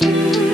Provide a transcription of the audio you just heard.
you.